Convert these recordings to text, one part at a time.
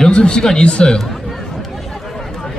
연습 시간 있어요.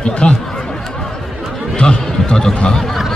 좋다. 좋다, 좋다, 좋다.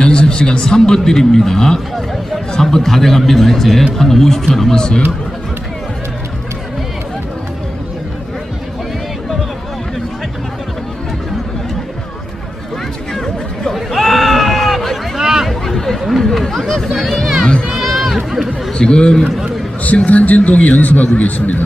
연습 시간 3분 드립니다. 3분 다 돼갑니다. 이제 한 50초 남았어요. 자, 지금 신탄진동이 연습하고 계십니다.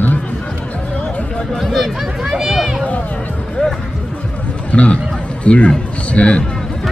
하나, 둘, 셋,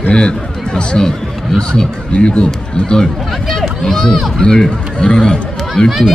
넷, 다섯, 여섯, 일곱, 여덟, 아홉, 열, 열하나, 열둘,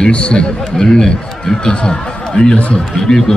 열세, 열네, 열다섯, 열여섯, 열일곱,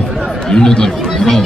열여덟, 열아홉,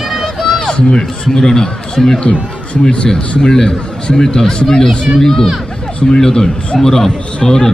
스물, 스물하나, 스물둘, 스물세, 스물네, 스물다, 스물여, 스물일곱, 스물여덟, 스물아홉, 서른,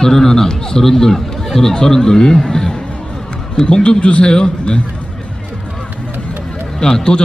서른하나, 서른둘, 서른, 서른둘. 네. 공좀 주세요. 네. 자, 도전.